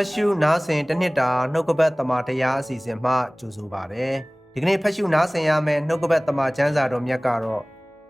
တ်ရှုနားဆင်တစ်နှစ်တာနှုတ်ကပတ်တမန်တရားအစီအစဉ်မှကြိုဆိုပါရစေ။ဒီကနေ့ဖတ်ရှုနားဆင်ရမယ့်နှုတ်ကပတ်တမန်ကျမ်းစာတော်မြတ်ကတော့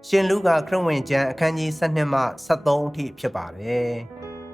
ရှင်လူကာခရစ်ဝင်ကျမ်းအခန်းကြီး7မှ73အထိဖြစ်ပါတယ်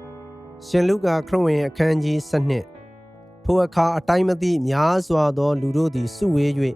။ရှင်လူကာခရစ်ဝင်အခန်းကြီး7ထိုအခါအတိုင်းမသိများစွာသော လူတို့သည်စုဝေး၍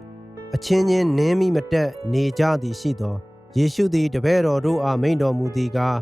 အချင်းချင်းနင်းမိမတက်နေကြသည်ရှိသောယေရှုသည်တပည့်တော်တို့အားမိန့်တော်မူသည်ကား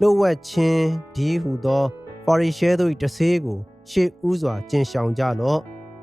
လှုပ်ဝက်ခြင်းဒီဟုသောပါရိရှဲတို့၏တဆေးကို ရှေ့ဥစွာကျင်ဆောင်ကြလော့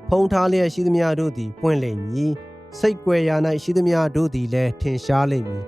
ဖုံးထားလျက်ရှိသမျှတို့သည်ပွင့်လိမ့်မည်စိတ်ကြွယ်ရာ၌ရှိသမျှတို့သည်လည်းထင်ရှားလိမ့်မည်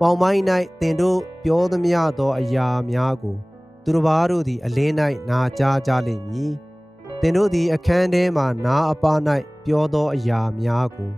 ပေါင်ပိုင်း၌သင်တို့ပြောသမျှသောအရာများကို သူတစ်ပါးတို့သည် အလင်း၌နာကြားကြလိမ့်မည်သင်တို့သည်အခန်းထဲမှနားအပါ၌ပြောသောအရာများကို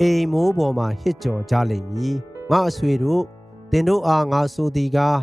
အိမ်မိုးပေါ်မှဟစ်ကြော်ကြလိမ့်မည်ငါအဆွေတို့သင်တို့အားငါဆိုသည်ကား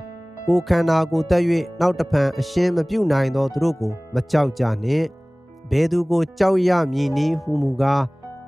ကိုယ်ခန္ဓာကိုတက်၍နောက်တဖန်အရှင်းမပြုတ်နိုင်သောသူတို့ကိုမကြောက်ကြနှင့်ဘယ်သူကိုကြောက်ရမည်နည်းဟုမူကား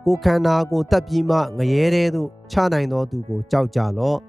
ကိုယ်ခန္ဓာကိုတက်ပြီးမှငရဲတဲ့သို့ချနိုင်သောသူကိုကြောက်ကြလော့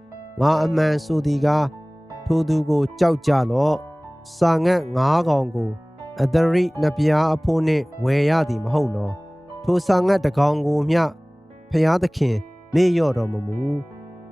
ငါအမှန်ဆိုသည်ကားထိုသူကိုကြောက်ကြလော့စာငတ်ငါးကောင်ကိုအဒရိနပြားအဖို့နှင့်ဝယ်ရသည်မဟုတ်လောထိုစာငတ်တကောင်ကိုမျှဖျားသခင်မေ့လျော့တော်မမူ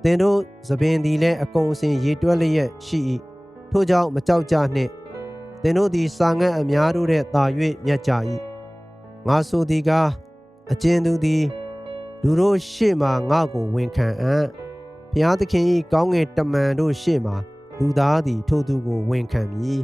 သင်တို့သပင်သည်လည်းအကုန်အစင်ရေတွက်လျက်ရှိ၏ ထို့ကြောင့်မကြောက်ကြနှင့်သင်တို့သည်စာငတ်အများတို့တဲ့တာ၍မြတ်ကြ၏ငါဆိုသည်ကားအကျဉ်သူသည်လူတို့ရှေ့မှငါကိုဝန်ခံအံ့ဘုရားသခင်၏ကောင်းငယ်တမန်တို့ရှေ့မှလူသားသည်ထိုသူကိုဝန်ခံမည်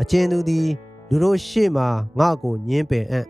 အကျဉ်သူသည်လူတို့ရှေ့မှငါကိုညင်းပယ်အံ့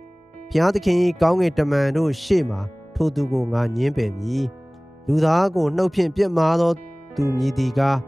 ဘုရားသခင်၏ကောင်းငယ်တမန်တို့ရှေ့မှထိုသူကိုငါညင်းပယ်မည်လူသားကိုနှုတ်ဖြင့်ပြစ်မှားသောသူမည်သည်ကား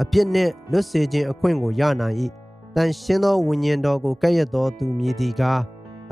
အပြစ်နှင့်လွတ်စေခြင်းအခွင့်ကိုရနိုင်၏တန်ရှင်းသောဝိညာဉ်တော်ကိုကဲ့ရဲ့သောသူမည်သည်ကား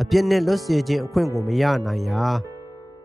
အပြစ်နှင့်လွတ်စေခြင်းအခွင့်ကိုမရနိုင်ရာ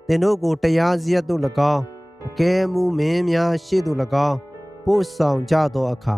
သင်တို့ကိုတရားစရက်သို့၎င်းအကဲမူမင်းများရှေ့သို့၎င်းပို့ဆောင်ကြသောအခါ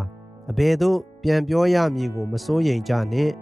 အဘယ်သို့ပြန်ပြောရမည်ကို မစိုးရိမ်ကြနှင့်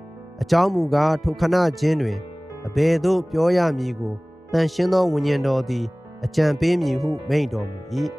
အကြောင်းမူကားထိုခဏချင်းတွင်အဘယ်သို့ပြောရမည်ကိုတန်ရှင်းသောဝိညာဉ်တော်သည် အကြံပေးမည်ဟုမိန့်တော်မူ၏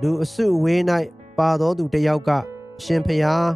လူအစုအဝေး၌ ပါသောသူတစ်ယောက်ကရှင်ဖျား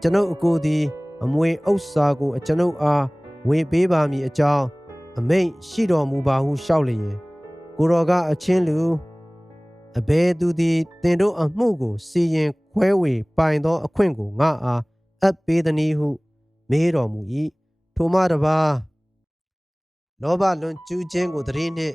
ကျွန်ုပ်အကိုသည်အမွေဥစ္စာကိုကျွန်ုပ်အားဝေပေးပါမည်အကြောင်းအမိန့်ရှိတော်မူပါဟုလျှောက်လျင်ကိုတော်ကအချင်းလူအဘယ်သူသည်တင်တို့အမှုကိုစီရင်ခွဲဝေပိုင်သောအခွင့်ကိုငါအားအပ်ပေးသည်နည်းဟုမေးတော်မူ၏ထိုမှတပါလောဘလွန်ကျူးခြင်းကိုတရင်နှင့်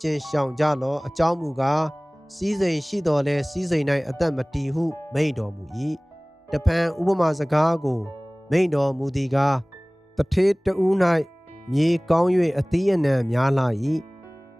ကျင်ရှောင်ကြလောအကြောင်းမူကား စီးစိမ်ရှိတော်လဲစီးစိမ်၌အသက်မတည်ဟုမိန့်တော်မူ၏တဖန်ဥပမာစကားကို မိန့်တော်မူသည်ကားတထေးတူး၌မြေကောင်း၍အသီးအနှံများလာ၏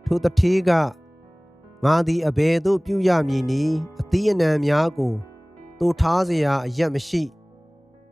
ထိုတထေးကငါသည်အဘယ်သို့ပြုရမည်နည်းအသီးအနှံများကိုတိုးထားเสียအရက်မရှိ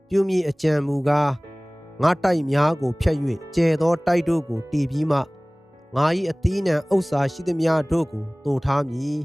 ပြုမည်အကြံမူကားငါတိုက်များကိုဖျက်၍ကျဲသောတိုက်တို့ကိုတီးပြီးမှငါ၏အသီးနှံဥစ္စာရှိသမျှတို့ကိုတိုးထားမည်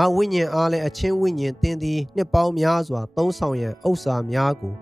ငါဝိညာဉ်အားလည်းအချင်းဝိညာဉ်တင်းသည်နှစ်ပေါင်းများစွာသုံးဆောင်ရန်ဥစ္စာများကို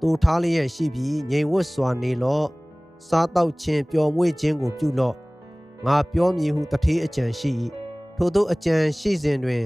တူထားလျက်ရှိပြီးငြိမ်ဝတ်စွာနေလော့စားတောက်ခြင်းပျော်မွေ့ခြင်းကိုပြုလော့ငါပြောမည်ဟုတထေးအကြံရှိ၏ထို့သောအကြံရှိစဉ်တွင်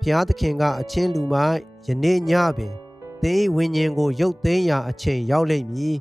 ဘုရားသခင်ကအချင်းလူမိုက်ယနေ့ညပင်သင်၏ဝိညာဉ်ကိုရုပ်သိမ်းရာအချိန်ရောက်လိမ့်မည်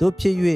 တို့ဖြစ်၍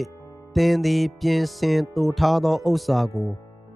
သင်သည်ပြင်ဆင်တူထားသောဥစ္စာကို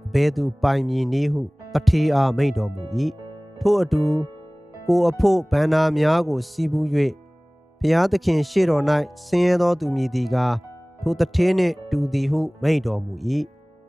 အဘယ်သူပိုင်မည်နည်းဟုတထေးအားမိန့်တော်မူ၏ ထို့အတူကိုအဖို့ဗန္နာများကို စီးပူး၍ဘုရားသခင်ရှေ့တော်၌ဆင်းရဲသောသူမည်သည်ကားထိုတထေးနှင့်တူသည်ဟုမိန့်တော်မူ၏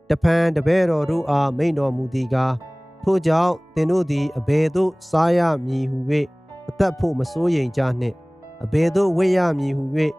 တဖန်တပည့်တော်တို့အားမိန့်တော်မူသည်ကားထို့ကြောင့်သင်တို့သည်အဘယ်သို့စားရမည်ဟု၍အသက်ဖို့မစိုးရိမ်ကြနှင့်အဘယ်သို့ဝိရမည်ဟု၍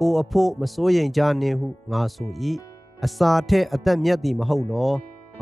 ကိုအဖို့မစိုးရိမ်ကြနှင့်ဟုငါဆို၏အစာထက်အသက်မြတ်သည်မဟုတ်လော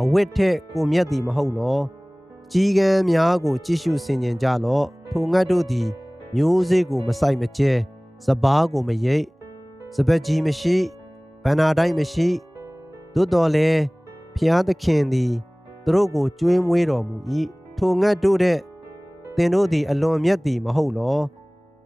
အဝတ်ထက်ကိုမြတ်သည်မဟုတ်လော ကြီးကန်းများကိုကြည့်ရှုဆင်ခြင်ကြလော့ထိုငတ်တို့သည် မျိုးစေ့ကိုမဆိုင်မကျဲစပားကိုမရိပ်စပက်ကြီးမရှိဗန္နာတိုင်းမရှိသို့တော်လည်းဖျားသခင်သည်သူတို့ကိုကျွေးမွေးတော်မူ၏ထိုငတ်တို့တဲ့သင်တို့သည်အလွန်မြတ်သည်မဟုတ်လော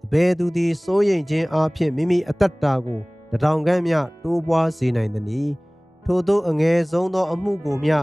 အဘယ်သူသည်စိုးရိမ်ခြင်းအပြင်မိမိအသက်တာကိုတထောင်ခန့်မျှတိုးပွားစေနိုင်သည်။ထို့သောအငယ်ဆုံးသောအမှုကိုမျှ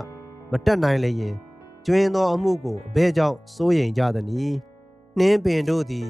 မတက်နိုင်လျင် ကျွင်းသောအမှုကိုအဘဲကြောင့်စိုးရိမ်ကြသည်။နှင်းပင်တို့သည်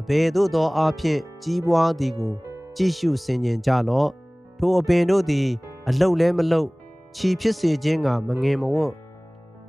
အဘယ်သို့သောအားဖြင့်ကြီးပွားသည်ကို ကြည့်ရှုဆင်ခြင်ကြလော့။ထိုအပင်တို့သည် အလုတ်လဲမလုတ်ခြီဖြစ်စေခြင်းကမငင်မဝွန့်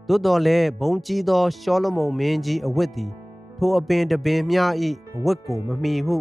သို့တော်လည်းဘုံကြီးသောရှောလမုန်မင်းကြီးအဝတ်သည် ထိုအပင်တပင်မြ၏အဝတ်ကိုမမီဟု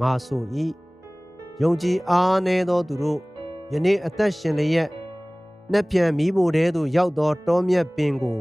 ငါဆို၏ယုံကြည်အားနည်းသောသူတို့ယနေ့အသက်ရှင်လျက် နှက်ပြန်မိဖို့တဲသို့ရောက်သောတောမြတ်ပင်ကို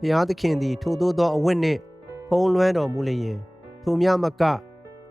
ဖျားသခင်သည် ထိုသို့သောအဝတ်နှင့်ဖုံးလွှမ်းတော်မူလျင်ထိုမြမက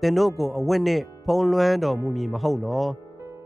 သင်တို့ကိုအဝတ်နှင့်ဖုံးလွှမ်းတော်မူမည်မဟုတ်လော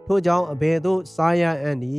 ထို့ကြောင့်အဘယ်သို့စားရအံ့ဤ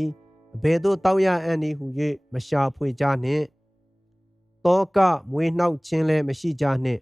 အဘယ်သို့တောက်ရအံ့ဤဟု၍မရှာဖွေကြနှင့်တောကမွေးနှောက်ခြင်းလည်းမရှိကြနှင့်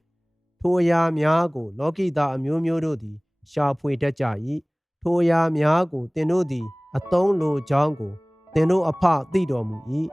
ထိုအရာများကို လောကီသားအမျိုးမျိုးတို့သည် ရှာဖွေတတ်ကြ၏ထိုအရာများကိုသင်တို့သည် အသုံးလိုကြောင်းကို သင်တို့အဖသိတော်မူ၏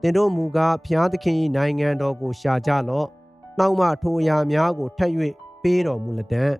သင်တို့မူကားဖျားသခင်၏နိုင်ငံတော်ကိုရှာကြလော့နှောက်မှထိုအရာများကိုထပ်၍ပေးတော်မူလတံ့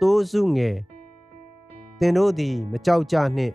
တိုးစုငယ်သင်တို့သည်မကြောက်ကြနှင့်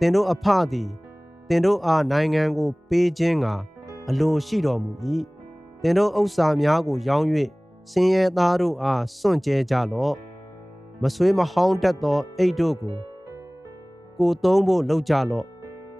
သင်တို့အဖသည်သင်တို့အားနိုင်ငံကိုပေးခြင်းကအလိုရှိတော်မူ၏သင်တို့ဥစ္စာများကိုရောင်း၍ဆင်းရဲသားတို့အားစွန့်ကြဲကြလော့မဆွေးမဟောင်းတတ်သောအိတ်တို့ကိုကိုသုံးဖို့လှုပ်ကြလော့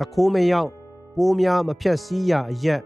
တခိုးမရောက်ပိုးများမဖြက်စီးရအရက်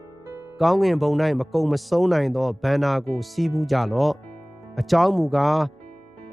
ကောင်းငင်ဘုံ၌မကုံမဆုံးနိုင်သောဘန္နာကို စီးပူးကြလော့အကြောင်းမူကား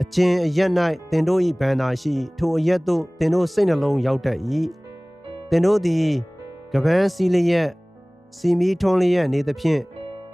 အကျင်အရက်၌သင်တို့၏ဘန္နာရှိ ထိုအရက်သို့သင်တို့စိတ်နှလုံးရောက်တတ်၏သင်တို့သည်ကပန်းစည်းလျက်စီမီထွန်းလျက်နေသဖြင့်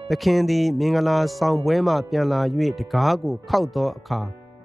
သခင်သည်မင်္ဂလာဆောင်ပွဲမှပြန်လာ၍တကားကိုခောက်သောအခါ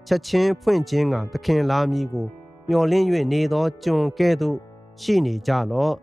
ချက်ချင်းဖွင့်ခြင်းကသခင်လာမည်ကိုမျှော်လင့်၍နေသောကျွန်ကဲ့သို့ ရှိနေကြလော့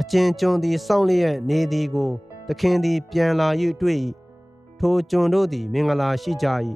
အကျဉ်ကျွန်သည်စောင့်လျက်နေသည်ကိုသခင်သည် ပြန်လာ၍တွေ့၏ထိုကျွန်တို့သည် မင်္ဂလာရှိကြ၏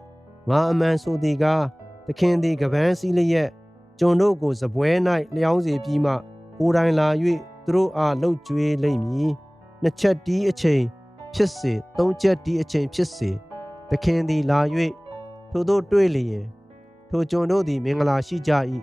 ငါအမှန်ဆိုသည်ကားသခင်သည်ကပန်းစည်းလျက်ကျွန်တို့ကိုစပွဲ၌လျောင်းစေပြီးမှကိုယ်တိုင်လာ၍သူတို့အားလှုပ်ကြွေးလိမ့်မည်နှစ်ချက်တီးအချိန်ဖြစ်စေသုံးချက်တီးအချိန်ဖြစ်စေသခင်သည်လာ၍ထိုတို့တွေ့လျင်ထိုကျွန်တို့သည် မင်္ဂလာရှိကြ၏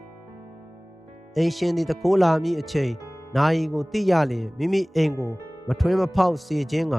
အိမ်ရှင်သည်တကိုးလာမည့်အချိန်နာယီကိုသိရလျင်မိမိအိမ်ကို မထွင်းမဖောက်စေခြင်းက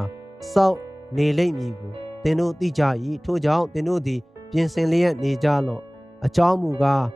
စောက်နေလိမ့်မည်ကိုသင်တို့သိကြ၏ထို့ကြောင့်သင်တို့သည် ပြင်ဆင်လျက်နေကြလော့အကြောင်းမူကား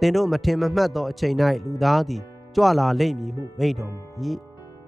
သင်တို့မထင်မမှတ်သောအချိန်၌လူသားသည်ကြွလာလိမ့်မည်ဟုမိန့်တော်မူ၏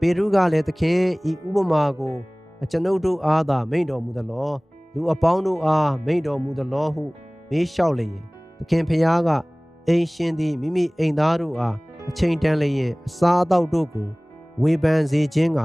ပေရုကလည်းသခင်ဤဥပမာကိုအကျွန်ုပ်တို့အားသာမိန့်တော်မူသလောလူအပေါင်းတို့အားမိန့်တော်မူသလောဟုမေးလျှောက်လျင်သခင်ဖျားက အိမ်ရှင်သည်မိမိအိမ်သားတို့အားအချိန်တန်လျင်အစားအသောက်တို့ကိုဝေဖန်စေခြင်းက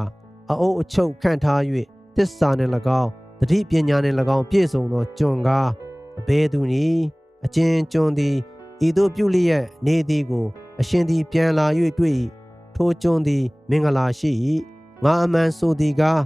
အအုပ်အချုပ်ခန့်ထား၍သစ္စာနှင့်၎င်းတတိပညာနှင့်၎င်းပြည့်စုံသောကျွန်ကားအဘယ်သူနည်းအကျဉ်ကျွန်သည်ဤသို့ပြုလျက်နေသည်ကို အရှင်သည်ပြန်လာ၍တွေ့၏ထိုကျွန်သည်မင်္ဂလာရှိ၏ငါအမှန်ဆိုသည်ကား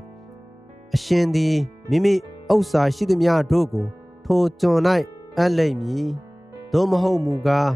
အရှင်သည်မိမိဥစ္စာရှိသမျှတို့ကို ထိုကျွန်၌အပ်လိမ့်မည် သို့မဟုတ်မူကား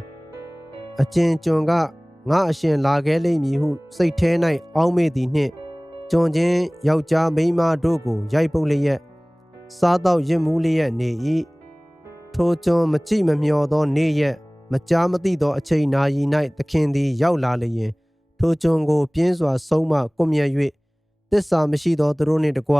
အကျဉ်ကျွန်ကငါအရှင်လာခဲ့လိမ့်မည်ဟုစိတ်ထဲ၌အောင်းမေ့သည်နှင့်ကျွန်ချင်းယောက်ျားမိန်းမတို့ကိုရိုက်ပုတ်လျက်စားတော့ရစ်မှုလျက်နေ၏ထိုကျွန်မကြည့်မမျှော်သောနေ့ရက်မကြားမသိသောအချိန်နာရီ၌သခင်သည်ရောက်လာလျင်ထိုကျွန်ကိုပြင်းစွာဆုံးမကွမြက်၍တစ္ဆာမရှိသောသူတို့နှင့်တကွ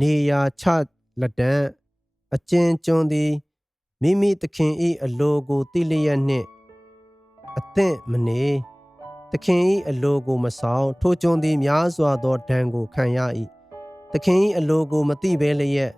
နေရာချလက်တံအကျဉ်ကျွန်သည် မိမိသခင်၏အလိုကိုသိလျက်နှင့်အသင့်မနေသခင်၏အလိုကိုမဆောင်ထိုကျွန်သည်များစွာသောဒဏ်ကိုခံရ၏သခင်၏အလိုကိုမသိဘဲလျက်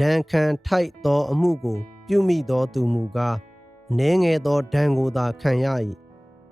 ဒဏ်ခံထိုက်သောအမှုကို ပြုမိသောသူမူကားနည်းငယ်သောဒဏ်ကိုသာခံရ၏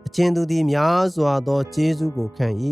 အချင်းသူသည်များစွာသောကျေးဇူးကိုခံ၏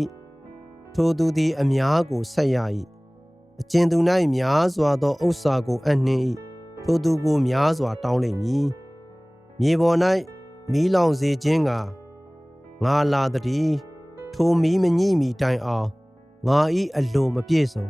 ထိုသူသည်အများကိုဆက်ရ၏အချင်းသူ၌များစွာသောဥစ္စာကိုအနှင်း၏ ထိုသူကိုများစွာတောင်းလိမ့်မည်မြေပေါ်၌မီးလောင်စေခြင်းကငါလာသည်ထိုမီးမညှိမီတိုင်အောင်ငါဤအလိုမပြည့်စုံ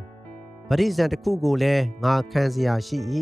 ပရိဇံတစ်ခုကိုလည်းငါခံเสียရှိ၏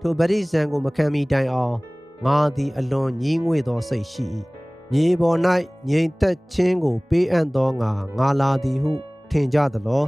ထိုပရိဇံကိုမခံမီတိုင်အောင်ငါသည်အလွန်ညင်းငွေ့သောစိတ်ရှိ၏မြေပေါ်၌ငြိမ်သက်ခြင်းကို ပေးအပ်သောငါငါလာသည်ဟု ထင်ကြသလော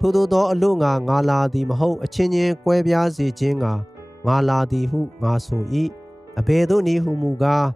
ထို့သောသောအလို့ငါငါလာသည်မဟုတ်အချင်းချင်းကွဲပြားစေခြင်းက ငါလာသည်ဟုငါဆို၏အဘယ်သို့နည်းဟုမူကား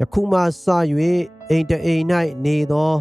ယခုမှစ၍အိမ်တအိမ်၌နေသော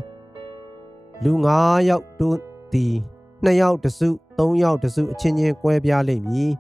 လူ9ယောက်တို့သည်2ယောက်တစု3ယောက်တစုအချင်းချင်းကွဲပြားလိမ့်မည်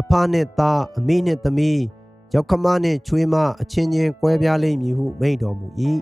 အဖနှင့်သားအမိနှင့်သမီးရောက်ခမနှင့်ချွေးမအချင်းချင်းကွဲပြားလိမ့်မည်ဟုမိန့်တော်မူ၏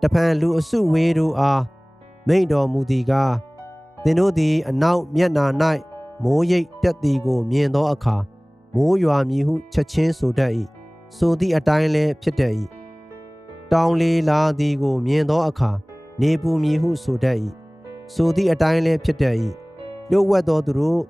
တဖန်လူအစုဝေးတို့အားမိန့်တော်မူသည်ကားသင်တို့သည်အနောက်မျက်နှာ၌မိုးရိပ်တက်သည်ကိုမြင်သောအခါ မိုးရွာမည်ဟုချက်ချင်းဆိုတတ်၏ဆိုသည့်အတိုင်းလည်းဖြစ်တတ်၏တောင်လေလာသည်ကို မြင်သောအခါနေပူမည်ဟုဆိုတတ်၏ဆိုသည့်အတိုင်းလည်းဖြစ်တတ်၏လျှို့ဝှက်သောသူတို့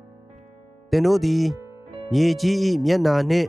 သင်တို့သည်မြေကြီး၏မျက်နှာနှင့်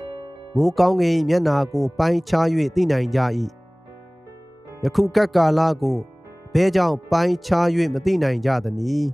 မိုးကောင်းကင်၏မျက်နှာကို ပိုင်းခြား၍သိနိုင်ကြ၏ယခုကပ်ကာလကိုဘဲကြောင့်ပိုင်းခြား၍မသိနိုင်ကြသနည်း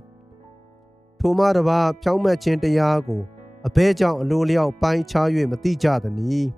ထိုမှတပါဖြောင်းမတ်ခြင်းတရားကို အဘဲကြောင့်အလိုလျောက်ပိုင်းခြား၍မသိကြသနည်း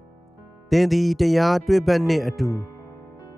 သင်သည်တရားတွေ့ဘက်နှင့်အတူ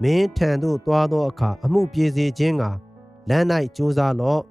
မင်းထံသို့သွားသောအခါအမှုပြေစေခြင်းကလမ်း၌ကြိုးစားလော့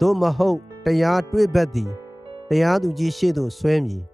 သို့မဟုတ်တရားတွေ့ဘက်သည်တရားသူကြီးရှေ့သို့ဆွဲမည်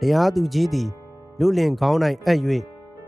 တရားသူကြီးသည်လူလင်ခေါင်း၌အပ်၍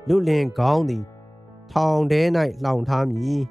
လူလင်ခေါင်းသည်ထောင်ထဲ၌လှောင်ထားမည်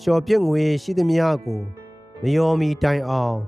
လျှော်ပြစ်ငွေရှိသမျှကိုမယောမီတိုင်အောင်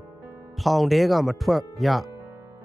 ထောင်ထဲကမထွက်ရ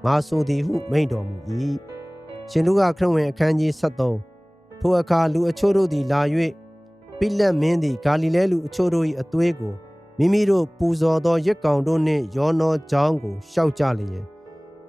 ငါဆိုသည်ဟုမိန့်တော်မူ၏ရှင်လူကခရစ်ဝင်အခန်းကြီး73ထိုအခါလူအချို့တို့သည်လာ၍ပိလက်မင်းသည်ဂါလိလဲလူအချို့တို့၏အသွေးကိုမိမိတို့ပူဇော်သောရက်ကောင်တို့နှင့်ယောနောကြောင်းကိုရှောက်ကြလျင်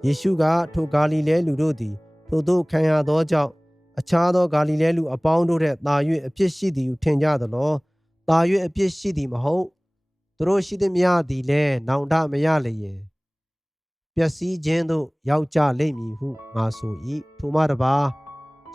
ယေရှုကထိုဂါလိလဲလူတို့သည်ထိုသို့ခံရသောကြောင့်အခြားသောဂါလိလဲလူအပေါင်းတို့ထက်သာ၍အပြစ်ရှိသည်ဟုထင်ကြသလောသာ၍အပြစ်ရှိသည်မဟုတ် သူတို့ရှိသည်များသည်လည်းနောင်တမရလျင်ပျက်စီးခြင်းသို့ရောက်ကြလိမ့်မည်ဟုငါဆို၏ထိုမှတပါ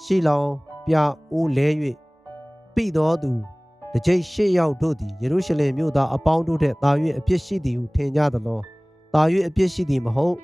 ရှိလောင်ပြအိုးလဲ၍ပိတော်သူတကြိတ်ရှစ်ယောက်တို့သည်ယေရုရှလင်မြို့သားအပေါင်းတို့ထက်သာ၍အပြစ်ရှိသည်ဟုထင်ကြသလောသာ၍အပြစ်ရှိသည်မဟုတ်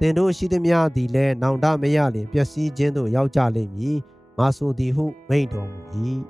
သင်တို့ရှိသည်များသည်လည်းနောင်တမရလျင်ပျက်စီးခြင်းသို့ရောက်ကြလိမ့်မည်ငါဆိုသည်ဟုမိန့်တော်မူ၏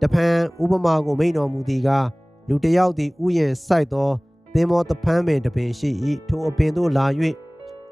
တဖန်ဥပမာကိုမိန့်တော်မူသည်ကား လူတစ်ယောက်သည်ဥယျာဉ်စိုက်သောသင်္ဘောတဖန်းပင်တစ်ပင်ရှိ၏ထိုအပင်သို့လာ၍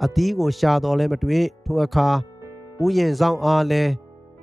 အသီးကိုရှာတော်လဲမတွေ့ထိုအခါဥယျာဉ်ဆောင်အားလဲ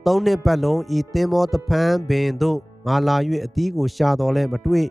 သုံးနှစ်ပတ်လုံးဤသင်္ဘောတဖန်းပင်သို့ငါလာ၍အသီးကိုရှာတော်လဲမတွေ့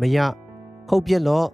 မရခုတ်ပြစ်လော့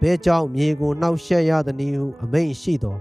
ဘဲကြောင့်မြေကိုနှောက်ရှက်ရသည်နည်းဟုအမိန့်ရှိတော်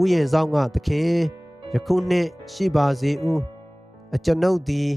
ဥယျာဉ်ဆောင်ကသခင်ယခုနှစ်ရှိပါစေဦးအကျွန်ုပ်သည်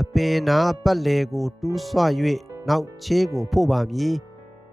အပင်နာပတ်လေကို တူးဆွ၍ နောက်ချေးကိုဖို့ပါမည်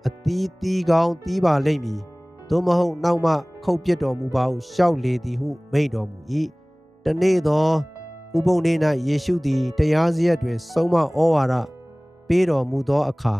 အသီးသီးကောင်းတီးပါလိမ့်မည်သို့မဟုတ်နောက်မှခုတ်ပြစ်တော်မူပါဟုရှောက်လေသည်ဟုမိန့်တော်မူ၏တနေ့သောဥပုံနေ၌ယေရှုသည်တရားစရက်တွင်ဆုံးမဩဝါဒပေးတော်မူသောအခါ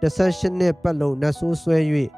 18နှစ်ပတ်လုံးနတ်ဆိုးဆွဲ၍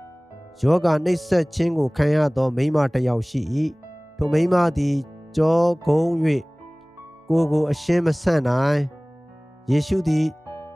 ယောဂနှိပ်စက်ခြင်းကိုခံရသောမိန်းမတစ်ယောက်ရှိ၏ထိုမိန်းမသည်ကြောဂုံ၍ကိုယ်ကိုအရှင်းမဆန့်နိုင်ယေရှုသည်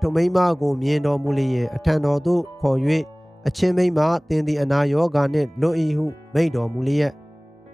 ထိုမိန်းမကိုမြင်တော်မူလျင်အထံတော်သို့ခေါ်၍အချင်းမိန်းမသင်သည်အနာယောဂနှင့်လွတ်၏ဟုမိန့်တော်မူလျက်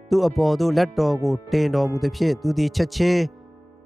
သူ့အပေါ်သို့လက်တော်ကိုတင်တော်မူသဖြင့်သူသည်ချက်ချင်း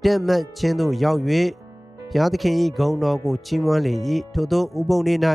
တက်မှတ်ခြင်းသို့ရောက်၍ဘုရားသခင်၏ဂုဏ်တော်ကိုချီးမွမ်းလေ၏ထို့သောဥပုံနေ၌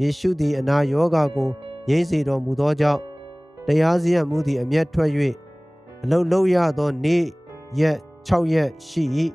ယေရှုသည်အနာယောဂကိုငြိမ့်စေတော်မူသောကြောင့်တရားစရမှုသည်အမျက်ထွက်၍အလုတ်လုံးရသောနေ့ရက်6ရက်ရှိ၏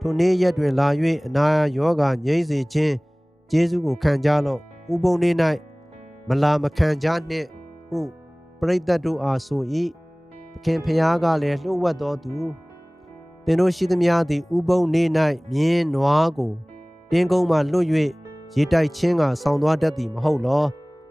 ထိုနေ့ရက်တွင်လာ၍အနာယောဂငြိမ့်စေခြင်းယေရှုကိုခံကြလော့ဥပုံနေ၌မလာမခံကြနှင့်ဟုပရိသတ်တို့အားဆို၏သခင်ဖျားကလည်းလှုပ်ဝက်တော်သူသင်တို့ရှိသမျှသည်ဥပုံနေ၌မြင်းနွားကိုတင်းကုန်းမှလွတ်၍ရေတိုက်ချင်းကဆောင်းသွားတတ်သည်မဟုတ်လော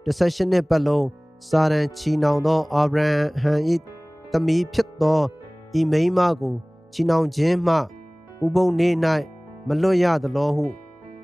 18နှစ်ပတ်လုံးစာရန်ချီနှောင်သောအာဗြဟံ၏သမီးဖြစ်သောဤမိန်းမကိုချီနှောင်ခြင်းမှ ဥပုံနေ၌မလွတ်ရသလောဟု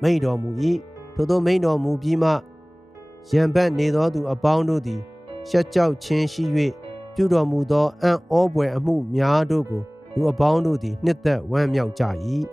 မိန့်တော်မူ၏ထို့သောမိန့်တော်မူပြီးမှရံဘတ်နေသောသူအပေါင်းတို့သည်ရှက်ကြောက်ခြင်းရှိ၍ပြုတော်မူသောအံ့ဩပွေအမှုများတို့ကိုလူအပေါင်းတို့သည်နှစ်သက်ဝမ်းမြောက်ကြ၏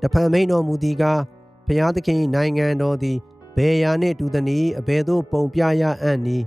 တဖန်မိန်တော်မူသည်ကားဘုရားသခင်နိုင်ငံတော်သည်ဘယ်ရာနှင့်တူသည်နည်းအဘယ်သို့ပုံပြရအံ့နည်း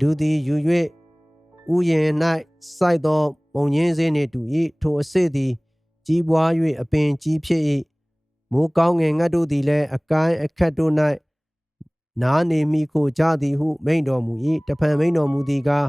လူသည်ယူ၍ဥယျာဉ်၌စိုက်သောမုံငင်းစေနှင့်တူ၏ထိုအစစ်သည် ကြီးပွား၍အပင်ကြီးဖြစ်၏မိုးကောင်းငယ်ငတ်တို့သည်လည်းအကိုင်းအခက်တို့၌နားနေမိကိုကြသည်ဟုမိန်တော်မူ၏တဖန်မိန်တော်မူသည်ကား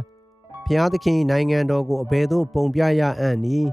ဖျားသခင်နိုင်ငံတော်ကိုအဘယ်သို့ပုံပြရအံ့နည်း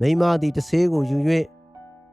မိမသည်တဆေးကိုယူ၍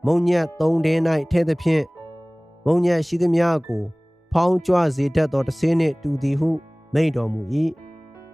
မုံညက်သုံးတင်း၌ထဲသဖြင့်မုံညက်ရှိသည်များကို ဖောင်းကြွစေတတ်သောတဆေးနှင့်တူသည်ဟုမိန်တော်မူ၏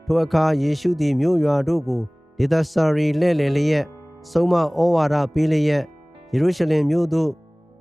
ထိုအခါယေရှုသည်မြို့ရွာတို့ကိုဒေသစာရီလဲ့လေလျက် ဆုံးမဩဝါဒပေးလျက်ယေရုရှလင်မြို့သို့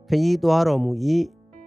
ခရီးသွားတော်မူ၏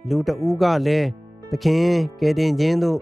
လူတဦးကလည်းသခင်ကယ်တင်ခြင်းသို့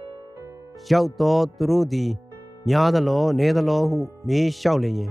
ရောက်သောသူတို့သည်များသလောနည်းသလောဟုမေးလျှောက်လျင်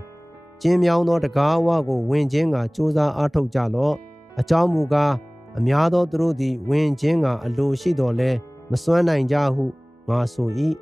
ကျင်းမြောင်းသောတကားဝကိုဝင်ခြင်းကစူးစမ်းအားထုတ်ကြလော့အကြောင်းမူကားအများသောသူတို့သည်ဝင်ခြင်းကအလိုရှိတော်လဲမစွမ်းနိုင်ကြဟုငါဆို၏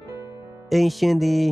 အိမ်ရှင်သည်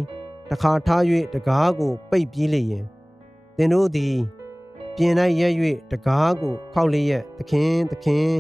တခါထား၍တကားကိုပိတ်ပြီးလျင်သ င်တို့သည်ပြင်၌ရက်၍တကားကိုခောက်လျက်သခင်သခင်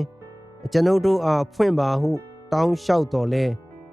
ကျွန်ုပ်တို့အားဖွင့်ပါဟု တောင်းလျှောက်တော်လဲ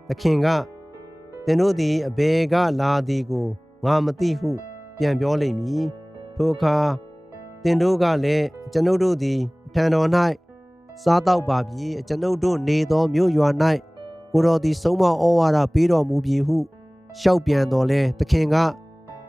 သခင်ကသင်တို့သည်အဘယ်ကလာသည်ကိုငါမသိဟု ပြန်ပြောလိမ့်မည်ထိုအခါသင်တို့ကလည်းကျွန်ုပ်တို့သည်အထံတော်၌စားတော့ပါပြီကျွန်ုပ်တို့နေသောမြို့ရွာ၌ကိုတော်သည်ဆုံးမဩဝါဒပေးတော်မူပြီဟုလျှောက်ပြန်တော်လဲသခင်က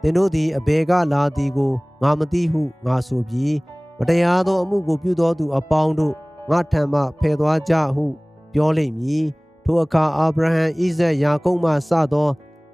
သင်တို့သည်အဘယ်ကလာသည်ကိုငါမသိဟုငါဆိုပြီးမတရားသောအမှုကိုပြုသောသူအပေါင်းတို့ငါထံမှဖယ်သွားကြဟု ပြောလိမ့်မည်ထိုအခါအာဗြဟံဣဇက်ယာကုပ်မှစသော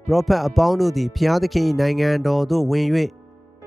ပရောဖက်အပေါင်းတို့သည်ဖျားသခင်၏နိုင်ငံတော်သို့ဝင်၍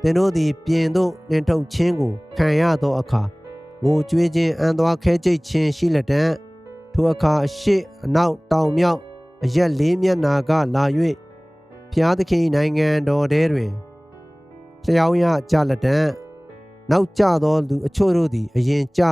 သင်တို့သည်ပြင်သို့နှင်ထုတ်ခြင်းကိုခံရသောအခါငိုကြွေးခြင်းအံသွားခဲကြိတ်ခြင်းရှိလက်တံထိုအခါအရှိအနောက်တောင်မြောက်အရက်လေးမျက်နာကလာ၍ ဖျားသခင်၏နိုင်ငံတော်ထဲတွင်လျှောင်းရကြလက်တံနောက်ကျသောလူအချို့တို့သည်အရင်ကျ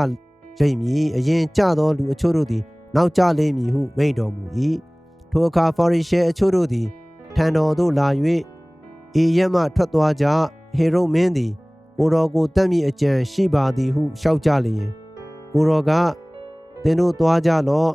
လိမ့်မည်အရင်ကျသောလူအချို့တို့သည် နောက်ကျလိမ့်မည်ဟုမိန့်တော်မူ၏ထိုအခါဖော်ရီရှဲအချို့တို့သည်ထံတော်သို့လာ၍အေရက်မှထွက်သွားကြဟေရုမင်းသည်ကိုတော်ကိုတတ်မိအကြံရှိပါသည်ဟုလျှောက်ကြလျင်ကိုတော်ကသင်တို့သွားကြလော့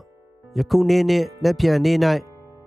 ယခုနေ့နှင့်လက်ပြန်နေ့၌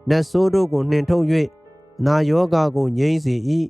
နတ်ဆိုးတို့ကိုနှင်ထုတ်၍အ နာယောဂါကိုငြိမ်းစေ၏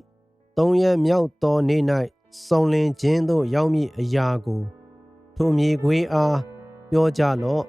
သုံးရက်မြောက်သောနေ့၌စုံလင်ခြင်းသို့ရောက်မည့်အရာကိုထိုမြေခွေးအားပြောကြလော့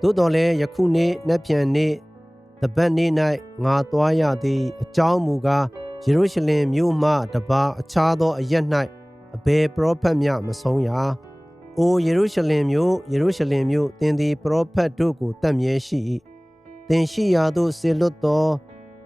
သို့တော်လည်းယခုနေ့လက်ပြန်နေ့တပတ်နေ့၌ငါသွားရသည်အကြောင်းမူကားယေရုရှလင်မြို့မှတပါအခြားသောအရက်၌အဘယ်ပရောဖက်မျှမဆုံးရ။အိုယေရုရှလင်မြို့ယေရုရှလင်မြို့သင်သည်ပရောဖက်တို့ကိုတတ်မြဲရှိ၏။သင်ရှိရာသို့ဆေလွတ်သော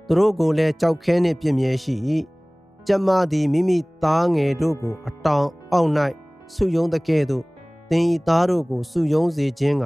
သူတို့ကိုလည်းကြောက်ခဲနှင့်ပြည့်မြဲရှိ၏။ကျမသည်မိမိသားငယ်တို့ကို အတောင်အောက်၌ဆုယုံတကဲ့သို့သင်၏သားတို့ကိုဆုယုံစေခြင်းက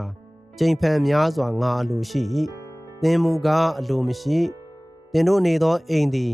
ကျိန်ဖန်များစွာငါအလိုရှိ၏။သင်မူကားအလိုမရှိ။သင်တို့နေသောအိမ်သည်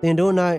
သင်တို့၌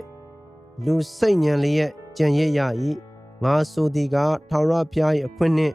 လူစိတ်ညံလျက်ကြံရစ်ရ၏ငါဆိုသည်ကထာဝရဘုရား၏အခွင့်နှင့်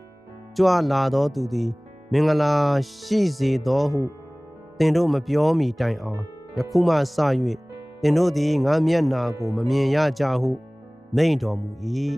ကြွလာသောသူသည် မင်္ဂလာရှိစေသောဟုသင်တို့မပြောမီတိုင်အောင် ယခုမှစ၍သင်တို့သည်ငါမျက်နာကိုမမြင်ရကြဟု မိန့်တော်မူ၏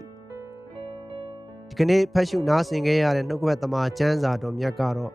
ဒီကနေ့ဖတ်ရှုနားဆင်ခဲ့ရတဲ့နှုတ်ကပတ်သမာကျမ်းစာတော်မြတ်ကတော့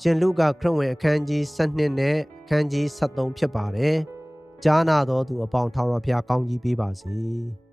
ရှင်လုကာခရစ်ဝင်အခန်းကြီး7နဲ့အခန်းကြီး73ဖြစ်ပါတယ်။ကြားနာတော်သူအပေါင်းထာဝရဘုရားကောင်းကြီးပေးပါစေ။